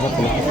ครับคนละครับ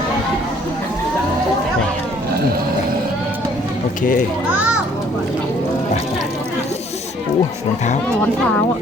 แหม่อืมโอเคไปโอ้รองเท้า ร้อนเท้าอะ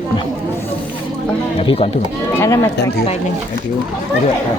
เดี๋ยวพี่ก่อนพึ่งอันนั้นมาแทจากนถือไปหนึ่งแทนถือไปด้วยครับ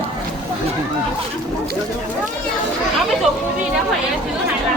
เอาไปส่งคุณพี่นะพ่อเอ๋ซื้อให้ละ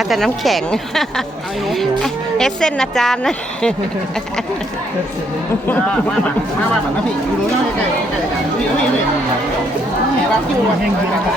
น่าจะน้ำแข็งเอสเส้นอาจารย์นะมามามามามาพี่อยู่นู้นใกล้ใกล้นี่นี่นี่แห่รับคิวมาแห่งนี้นะครับ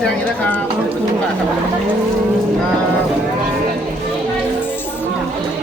อย่างนี้นะครับเป็นตู้ครับ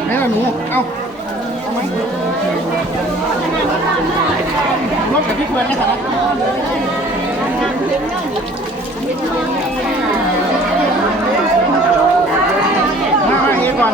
แม่หนูเอาเอาไหมรถกับพี่เพื่อนนะครับมามาเอก่อน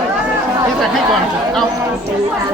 เอจัด ให้ก่อน เอา โอ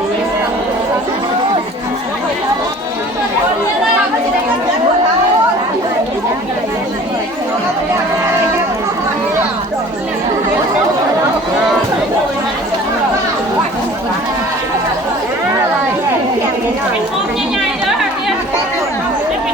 ้ยใหญ่ๆเด้อเนี่ย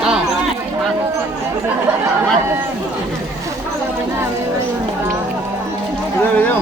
อ้าวมามาเร็วเร็ว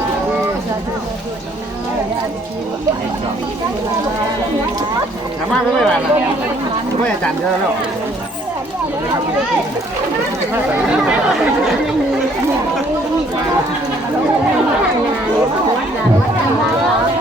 ถามมไม่ไหวานนะไม่อาจารย์เยอะแล้ว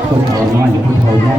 คนเขาน้อยคนเขาใหญ่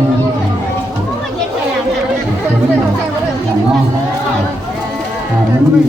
คนอย่างน้องอ่ามันมี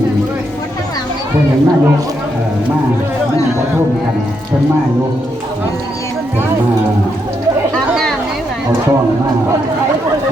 คนอย่างนายกเอ่อมาไม่ขอโทษกันเพิ่นมาอยู่เพิ่นมา เอาช่องมา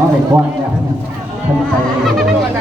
มาไปก่อนเนี่ยเพิ่นไป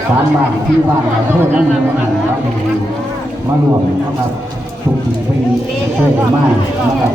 สามบ้านที่บ้านเพื่อนนั่นนี่นะครับมารวมนะครับทุกสิ่งเป็นช่วยกันมากนะครับ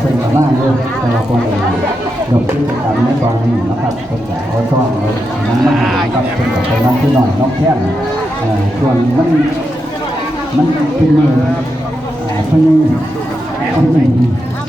เป็นกับบ้านด้วยแต่ละคนเองยกกิจกรรมในตอนนี้นะครับเป็นแบบเขาช่อบเลยนั้นมากับเป็นกับไปน้องที่หน่อยน้องแค่นส่วนมันมันเป็นมือเอ่อเพื่อนเพื่อน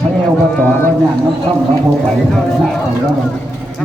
พระเอวพระต่อแล้วเนี่ยน้ำต้มน้ำโพไปนหน้าของเรา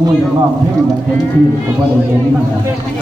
มุ่งน้องเพ่งแบบเต็มที่แต่ว่าเราเย็นนี่นะ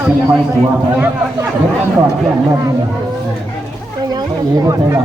เป็นคอยกลัวไปเด็กอันตอดแย่งรอบนี้เลยพระเอวพระไทยหรอก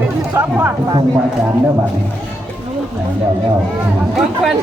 เป็นคงวาจารแล้วบัดนี้วเดี๋ยวของขวัญ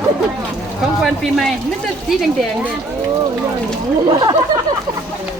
ของขวัญปีใหม่มันจะสีแดงๆเด้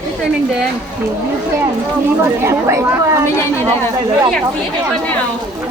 ไม่ใช่แดงๆสีแดงสีแดงไปไม่ใช่นี่เลยอยากสีเดี๋ยวเพิ่นไม่เอา ไป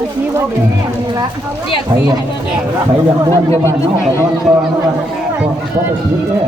ยังให้เพิ่นยไปยังบ้านอยู่บ้านน้องกับน้องก่อนนะครับพอพอได้คิดเนี่ย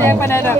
แดงไปไหนดอก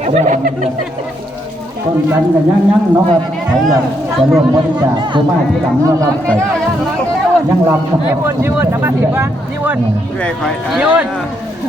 ต้นกันกันยั่งยั่งเนาะครับใครอยากจะร่วมบริจาคผู้มาที่หลังเนาะครับแต่ยังรับนะครับนิวนนะมาถึงว่านิวนนิวน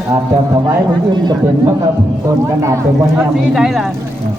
อาจจะถวายคนอื่นก็เป็นเพราะครับต้นกันอาจจะว่าแฮมที่ใดล่ะ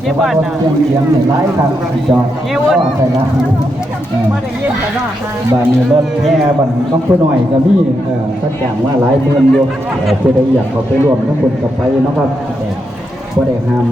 ที่บ้านเสียงเสียงเนี่ยไล่ครับจอดก็ใส่ละ มาได้ยินแต่ว่าบ้านนี้รถแค่บ้านต้องเพื่อหน่อยก็มีเออสักอย่างว่าหลายเดือนอยู่เออผู้ใดอยากเขาไปร่วมทั้งหมดกับไปเนาะครับแต่บ่ได้ห้าม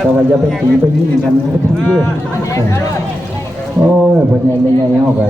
แต่ว่าอย่าไปตีไปยิงกันทั้งเรื่องเออโอ้ยเพิ่นใหญ่ใหญ่เฮาก็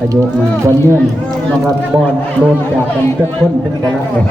อายุมันคนเงื่อนเนาะครับบอนโดนจากกันเกือบคนเป็นกันละเออ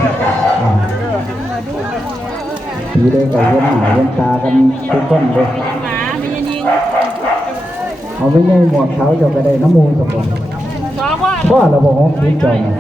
อ่าตีได้ก็เห็นหน้าเห็นตากันทุกคนเลย หมาไม่ใช่ยิง เอาไม่ใช่หมวกเขาจะก็ได้น้ำมูลกับผมสองว่าพ่อเราบอกว่าคิดจอยนะ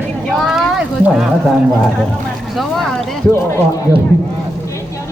ห่วยมาสร้างว่าเลยคืออออกเดี๋ยว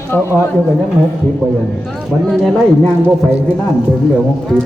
เอาออกเดี๋ยวก็ยังหกสิบกว่าอย่างมันมีอะไรย่างบ่ไปคือนั่นถึงเดี๋ยวหกสิบ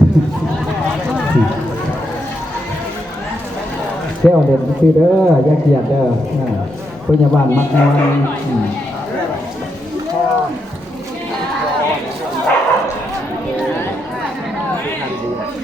เที่ยวเด่นคือเด้ออย่าเกียดเด้อพยาบาลมักนอน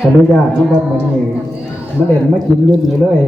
อืมขออนุญาตนะครับวันนี้มาเด่นมากินอยืนนี่เลย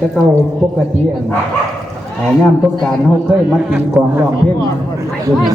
จะเก้าปกติอันเอ่อย่ามต้องการเขาเคยมาตีกลองร้องเพลงอยืนนี่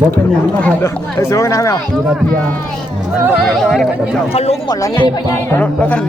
บ่เป็นหยังนะครับไอ้สูงนะแมวปีละเทียเขาลุกหมดแล้วเก็เนี่ยบปากกันกัน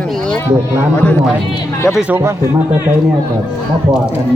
ลูกหลานที่หน่อยเดี๋ยวพี่สูงก่อนถึงมาแต่ใจเนี่ยกับมาพอกัน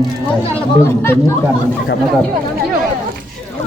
ดึงไปนิดกันนะครับ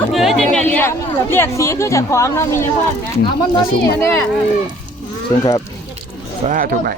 เนื้อจะเป็นเรียกเรียกสีคือจะของเรามีในพวกเนี่ยเอามันนี่เนี่ยสูงครับสาธุไป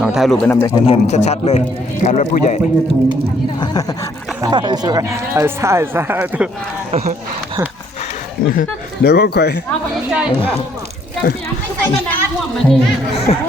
ลองถ่ายรูปไปนำเลยเห็นชัดๆเลยการรถผู้ใหญ่ไปจะถุงสวยไอ้สายสาเดี๋ยวก็ค่อยเอาไปใจให้มันดังห่วงมันให้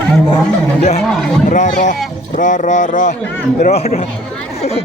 ให้ร้อนให้เดี๋ยวรอรอรอรอรอรอ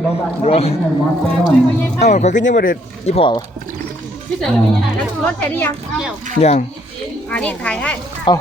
รอรอให้ร้อนไปนอนเอ้าข่อยขึ้นยังบ่ได้อีพ่อวะพี่เจอเป็นยังไงรถใช้หรือยังยังอันนี้ถ่ายให้เอ้า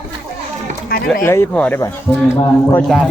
ถ่ายได้แล้วไหมแล้วอีพ่อได้ป่ะเป็นบางคนจาน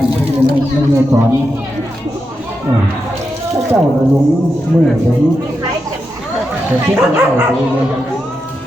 ไม่ไม่สอนเออถ้าเจ้าหลงมือผมผมคิดว่าเจ้าดีเลย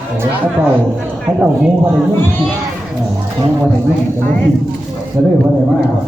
โอ้ถ้าเจ้าถ้าเจ้าหูก็ได้ยินเออหูก็ได้ยินก็เลยก็เลยว่าได้มา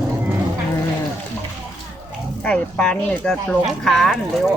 ไก่ปลานี่ก็หลงขานเดี๋ยว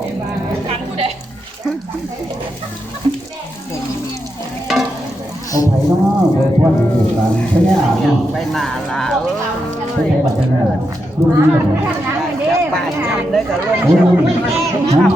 เอาไผ่น้องเลยพ่อนอยู่กันพญาเนาะไปหนาลาวพญาบัตรนาลูกนี้เหรอป่านยำได้ก็ลงโอ้ยฮะ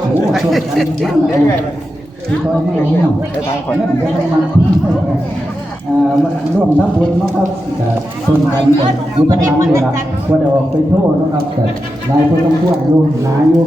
โอ้ชนกันที่ซอยไม่เอาเนาะไปทางขอนนั่นก็มันมันอ่ามัน ร่วมทั้งบุญนะครับแต่ชนกันกับยุทธนาอยู่ละควรจะออกไปโทษนะครับแต่นายคนต้องพวดอยู่หลายอยู่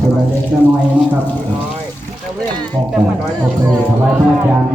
คนละเล็กน้อยนะครับออกไปออกไปถวายพระอาจารย์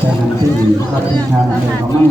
แต่หันที่ดีครับเป็นทางเป็นของมัน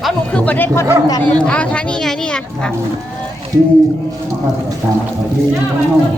เอาหนูคือประเด็นคนกันเอาท่านี่ไงนี่ไงที่นะครับตามประเทศของเรานะ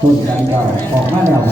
ครัวนกันก็ออกมาแล้ว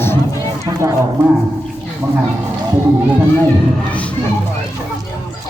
มันจะออกมา บางหันจะดีอยู่ข้างใน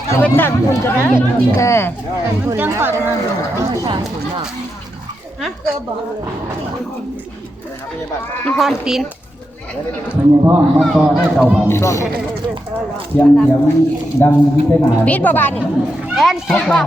เอาไปตั้งคุณกันนะแกตั้งคุณจังก่อนนะฮะเกอบอกนี่พรตีนพญาท้องพ่อมาต่อได้เก่าบันเสียงเสียงดังที่เป็นาปิดบ่บานแอนปิดบ่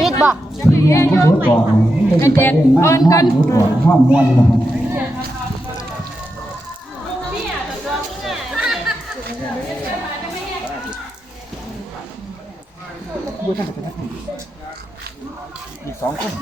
ปิดบ่เสียงที่รู้ก่อนเป็นประเด็นมากห้องรู้ก่อน ห้องมวนเลยอีกสองคน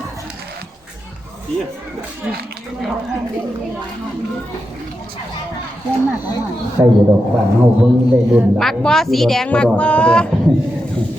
ใช่อยู่ดอกบานเฮาเบิ่งได้รุ่นมักบ่สีแดงมักบ่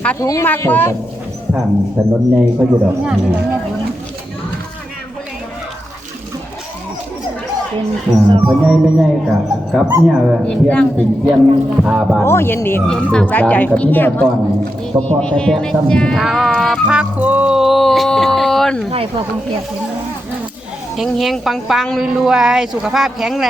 ผ้าถุงมักบ่ทางถนนใหญ่ก็อยู่ดอกอ่าพอใหญ่ไม่ใหญ่ กับกับเนี่ยเออเทียนติ่งเทียนพาบานโอ้เย็นดีดูสาการใจกับที่แม่ก่อนก็พอแต่แต่ซ้ำขอบพระคุณใช่พอคุณเพียรเฮงเฮงปังปังรวยๆ สุขภาพแข็งแร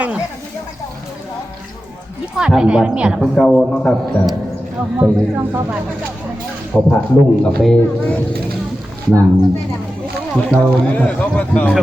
งทางวัดคือเก่าเนาะครับแต่ไปพอพระลุงก็ไปนั่ง คือเก่านะครับ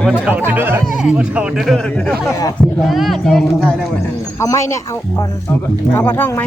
มันเก่าเด้อมันเก่าเด้อที่เก่านะครับเอาไม้เนี่ยเอาก่อนเอาปลาท่องไหม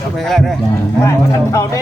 เอาไปแรกเลยบ่ทันเท่าเ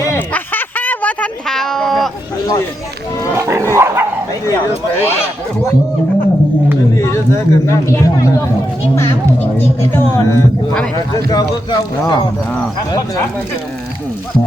อ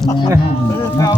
าไหมอ๋อ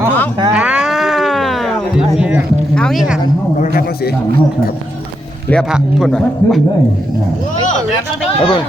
อ๋ออ้าวเอานี่ค่ะเอาเป็นครับน้องสีเรียกพระทุนไปขึ้นเลยไปเบิ่ง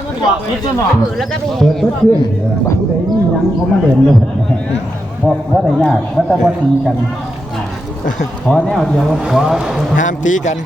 เปิดเปิดขึ้นผู้ใดนี่ยังเขามาเดินเลยพอว่าได้ยากมันจะพอตีกัน ขอแนวเดียวขอห้ามตีกัน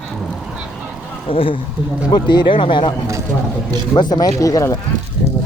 บ่ตีเด้อเนาะแม่เนาะเบิดสมัยตีกันนั่นแหละ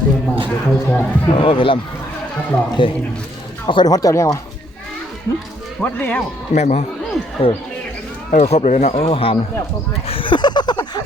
เตรียมมาเดี๋ยวค่อยก่อนโอ้ยไปลรับรองำโอเคเอาคนฮอตเจ้าเนี่ยงวะหมดแล้วแม่นบ่เออเออครบเลยเนาะโอ้หาม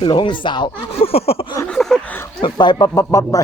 หลงสาว ไปปั๊บปั๊บปั๊บไป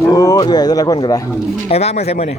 โอ้ยเอ้ยแต่ละคนก็ได้ไอ้ว่าเมื่อใส่เมื้อนี่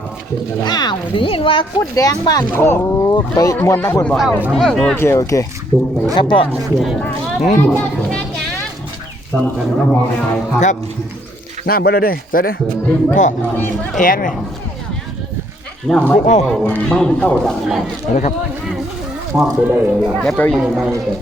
อ้าวได้ยินว่ากุดแดงบ้านโคโอ้กไปมวนนักพุ่นบ่โอเคโอเค ครับพ่อหืมครับน้ำเบิดเลยเด้ใส่เด้อพ่อแอนนี่ย่ำไม่เข้าไม่เข้าดังเลยเอาลยครับมอบไปได้เลยล่ะแล้วไปอยู่ไม่แต่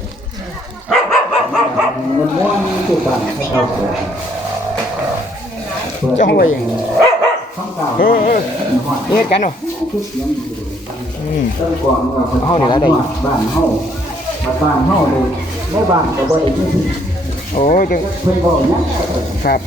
มันม้วนสุดบ้านเปิดเจ้าของไว้เข้าเละได้อยู่ บ้านเฮามาบ้านเฮาเลยในบ้านก็บ่ได้ยินโอ้ยจังเพิ่นบอกเนี่ยครับ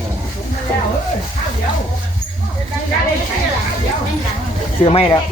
ซื้อไม่แล้ว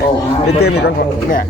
บอกหาไปเติมอีกคนผมเนี่ย